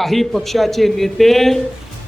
काही पक्षाचे नेते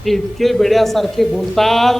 इतके बेड्यासारखे बोलतात.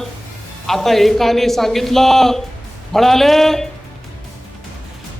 आता एकाने सांगितलं म्हणाले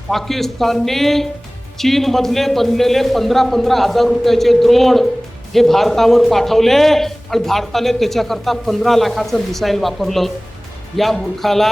पाकिस्तानने चीनमधले बनलेले पंधरा पंधरा हजार रुपयाचे द्रोण हे भारतावर पाठवले आणि भारताने त्याच्याकरता पंधरा लाखाचं मिसाईल वापरलं. या मूर्खाला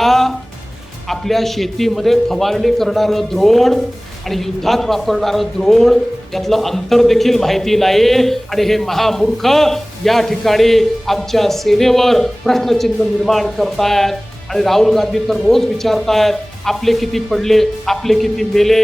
आपल्या शेतीमध्ये फवारणी करणारं द्रोण आणि युद्धात वापरणारं द्रोण यातलं अंतर देखील माहिती नाही. आणि हे महामूर्ख या ठिकाणी आमच्या सेनेवर प्रश्नचिन्ह निर्माण करतायत. आणि राहुल गांधी तर रोज विचारतायत आपले किती पडले आपले किती मेले?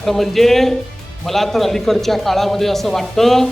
खरं म्हणजे मला तर अलीकडच्या काळामध्ये असं वाटतं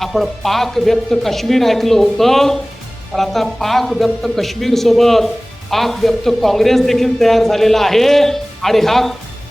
आपण पाक व्यक्त काश्मीर ऐकलं होतं पण आता पाक व्यक्त काश्मीर सोबत पाक व्यक्त काँग्रेस देखील तयार झालेला आहे. आणि हा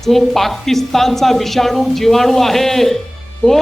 जो पाकिस्तानचा विषाणू जीवाणू आहे तो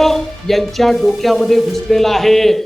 यांच्या डोक्यामध्ये घुसलेला आहे.